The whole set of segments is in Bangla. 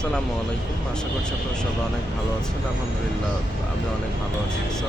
আসসালামু আলাইকুম। আশা করছি আপনারা সবাই অনেক ভালো আছেন। আলহামদুলিল্লাহ, আমি অনেক ভালো আছি। সো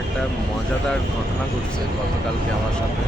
একটা মজাদার ঘটনা ঘটছে গতকালকে আমার সাথে।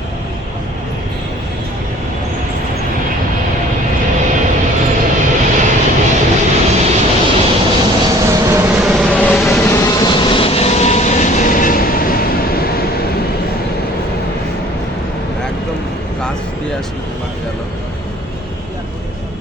একদম কাজ দিয়ে আসলে বিমান গেল।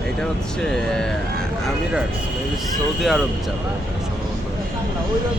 এটা হচ্ছে আমিরাটস মেবি সৌদি আরব যাবে।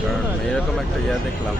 কারণ এরকম একটা ইয়া দেখলাম।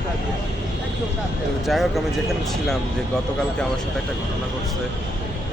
তো যাই হোক আমি যেখানে ছিলাম যে গতকালকে আমার সাথে একটা ঘটনা ঘটছে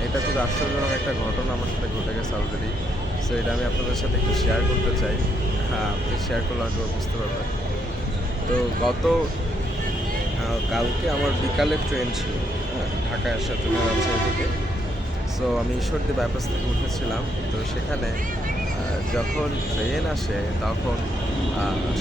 এটা খুব আশ্চর্যজনক একটা ঘটনা আমার সাথে ঘটে গেছে অলরেডি সো এটা আমি আপনাদের সাথে একটু শেয়ার করতে চাই। হ্যাঁ আপনি শেয়ার করলে হয়তো বুঝতে পারবেন। তো গত কালকে আমার বিকালে ট্রেন ছিল হ্যাঁ, ঢাকায় আসার জন্য থেকে। সো আমি ঈশ্বরদী বাইপাস থেকে উঠেছিলাম। তো সেখানে যখন ট্রেন আসে, তখন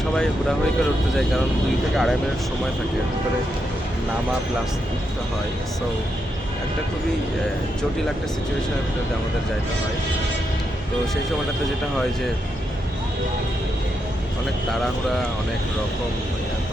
সবাই হুড়াহুড়ি করে উঠতে যায় কারণ দুই থেকে আড়াই মিনিট সময় থাকে ভিতরে নামা প্লাস উঠতে হয়। সো একটা খুবই জটিল একটা সিচুয়েশনের ভিতরে আমাদের যাইতে হয়। তো সেই সময়টাতে যেটা হয় যে, অনেক তাড়াহুড়া, অনেক রকম, এত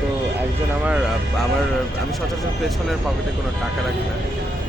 তো একজন আমার আমার, আমি সচরাচর পেছনের পকেটে কোনো টাকা রাখি না।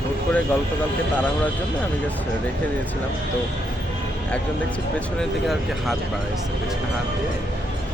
হুট করে গল্পকালকে তাড়াহুড়ার জন্য আমি জাস্ট রেখে দিয়েছিলাম, তো একজন দেখছি পেছনের দিকে আর কি হাত বাড়াইছে, পেছনে হাত দিয়ে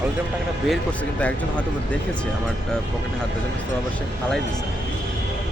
অলরেডি আমি টাকাটা বের করছে, কিন্তু একজন হয়তো দেখেছে আমার পকেটে হাত দিয়েছে তো আবার সে ফালাই দিছে।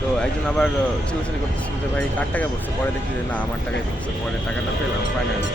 তো একজন আবার চিল্লাচিলি করতেছিল যে, ভাই, কার টাকা পড়ছে? পরে দেখছি যে, না, আমার টাকাই পড়ছে, পরে টাকাটা পেলাম ফাইনালি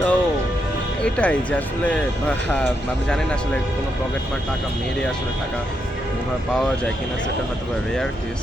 তো এটাই যে আসলে আমি জানি না আসলে কোনো পকেট মার টাকা মেরে আসলে টাকা কোনোভাবে পাওয়া যায় কিনা, সেটা হয়তো বা রেয়ার কেস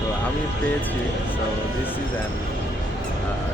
তো আমি পেয়েছি সো দিস ইজ অ্যান্ড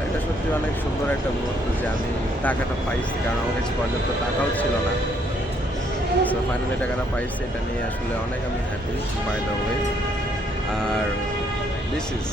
এটা সত্যি অনেক সুন্দর একটা মুহূর্ত যে আমি টাকাটা পাইছি, কারণ আমার কাছে পর্যাপ্ত টাকাও ছিল না। সো ফাইনালি টাকাটা পাইছি, এটা নিয়ে আসলে অনেক আমি হ্যাপি বাই দ্য ওয়ে আর দিস ইজ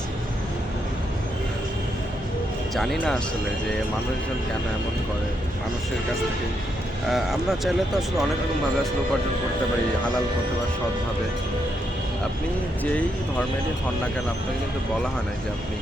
জানি না আসলে যে মানুষজন কেন এমন করে, মানুষের কাছ থেকে। আমরা চাইলে তো আসলে অনেক রকমভাবে আসলে উপার্জন করতে পারি, হালাল করতে পারি সৎভাবে। আপনি যেই ধর্মেরই হন না কেন, আপনাকে কিন্তু বলা হয় না যে আপনি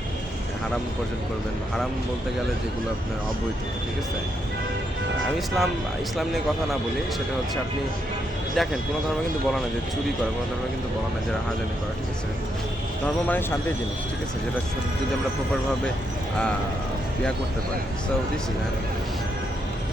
হারাম উপার্জন করবেন। হারাম বলতে গেলে যেগুলো আপনার অবৈধ, ঠিক আছে? আমি ইসলাম ইসলাম নিয়ে কথা না বলি, সেটা হচ্ছে আপনি দেখেন, কোনো ধর্মে কিন্তু বলা না যে চুরি করে, কোনো ধর্মে কিন্তু বলা না যে রাহাজানি করা, ঠিক আছে? ধর্ম মানে শান্তির জিনিস, ঠিক আছে? যেটা যদি আমরা প্রপারভাবে ইয়া করতে পারি। সো দিস ইজ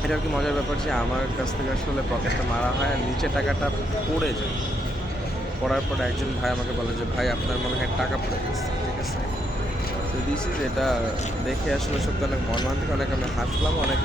এটা আর কি মজার ব্যাপার যে আমার কাছ থেকে আসলে পকেটটা মারা হয় আর নিচে টাকাটা পড়ে যায়। পড়ার পরে একজন ভাই আমাকে বলে যে, ভাই, আপনার মনে হয় টাকা পড়ে গেছে, ঠিক আছে? তো দিস ইজ এটা দেখে আসলে সত্যি অনেক মর্মান্তিক, অনেক আমি হাসলাম, অনেক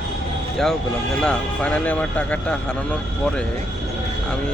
ইয়াও পেলাম যে, না ফাইনালি আমার টাকাটা হারানোর পরে আমি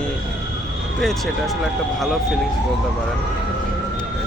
পেয়েছি, এটা আসলে একটা ভালো ফিলিংস বলতে পারেন।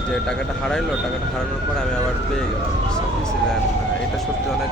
যে টাকাটা হারাইলো, টাকাটা হারানোর পর আমি আবার পেয়ে গেলাম। এটা সত্যি অনেক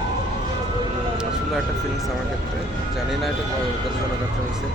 সুন্দর একটা ফিলিংস আমার ক্ষেত্রে। জানি না এটা কতজনের ক্ষেত্রে হয়েছে।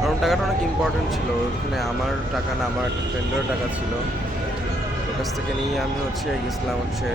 কারণ টাকাটা অনেক ইম্পর্টেন্ট ছিল। ওখানে আমার টাকা না, আমার একটা ফ্রেন্ডের টাকা ছিল। ওর কাছ থেকে নিয়ে আমি হচ্ছে গেছিলাম হচ্ছে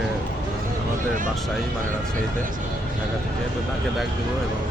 আমাদের বাসায় মানে রাজশাহীতে, ঢাকা থেকে। তো তাকে ব্যাগ দেবো এবং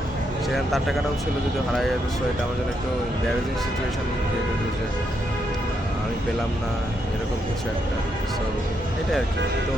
সেখানে তার টাকাটাও ছিল যদি হারাই যেত সো এটা আমার জন্য একটু ব্যারেজিং সিচুয়েশান ক্রিয়েট হতো যে, আমি পেলাম না, এরকম কিছু একটা। সো এটাই আর কি। তো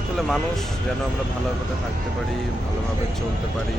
আসলে মানুষ যেন আমরা ভালোভাবে থাকতে পারি, ভালোভাবে চলতে পারি,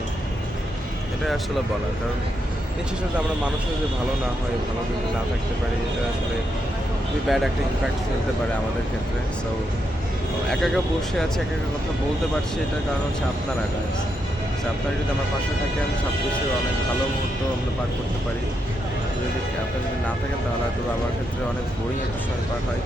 এটাই আসলে বলার। কারণ নিশ্চিত সাথে আমরা মানুষের যে ভালো না হয়, ভালো যদি না থাকতে পারি, এটা আসলে খুবই ব্যাড একটা ইম্প্যাক্ট ফেলতে পারে আমাদের ক্ষেত্রে। সো একা একা বসে আছে, একা একা কথা বলতে পারছি, এটার কারণ হচ্ছে আপনারা গাইজ আপনারা যদি আমার পাশে থাকেন সব কিছু অনেক ভালো মুহূর্ত আমরা পার করতে পারি। যদি আপনারা যদি না থাকেন, তাহলে হয়তো আমার ক্ষেত্রে অনেক বোরিং একটা সময় পার হয়।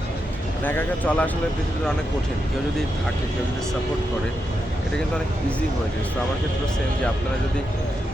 মানে একা একা চলা আসলে পৃথিবীতে অনেক কঠিন। কেউ যদি থাকে, কেউ যদি সাপোর্ট করে, এটা কিন্তু অনেক ইজি হয়ে যায়। তো আমার ক্ষেত্রে সেম যে আপনারা যদি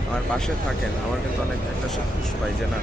আমার পাশে থাকেন, আমার কিন্তু অনেক একটা সাহস পাই যে না,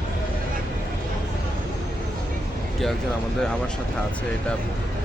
কেউ একজন আমাদের, আমার সাথে আছে, এটা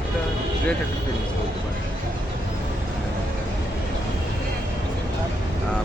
এটা গ্রেট একটা ফিলিংস বলতে পারি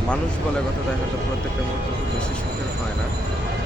মানুষ বলে কথা দেখা হয়তো প্রত্যেকটা মুহূর্ত খুব বেশি সুখের হয় না।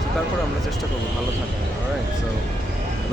তো তারপর আমরা চেষ্টা করব ভালো থাকতে সো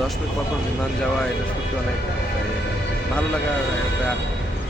দশ মিনিট পর বিমান যাওয়া এটা সত্যি অনেক এই, ভালো লাগা একটা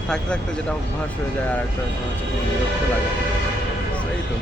থাকতে থাকতে যেটা অভ্যাস হয়ে যায় আর একটা বিরক্ত লাগে। এই তো।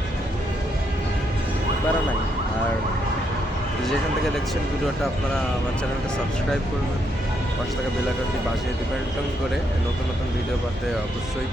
নাই। আর যেখান থেকে দেখছেন ভিডিওটা আপনারা আমার চ্যানেলটা সাবস্ক্রাইব করবেন পাশে থাকা বেলাকারটি বাজিয়ে দেবেন টং করে পাতে অবশ্যই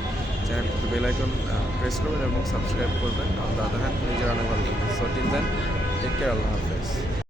চ্যানেলটিতে বেল আইকন প্রেস করবেন এবং সাবস্ক্রাইব করবেন। অন দাদা হ্যাঁ নিজের অনেক ভালো so till then take care আল্লাহ হাফেজ।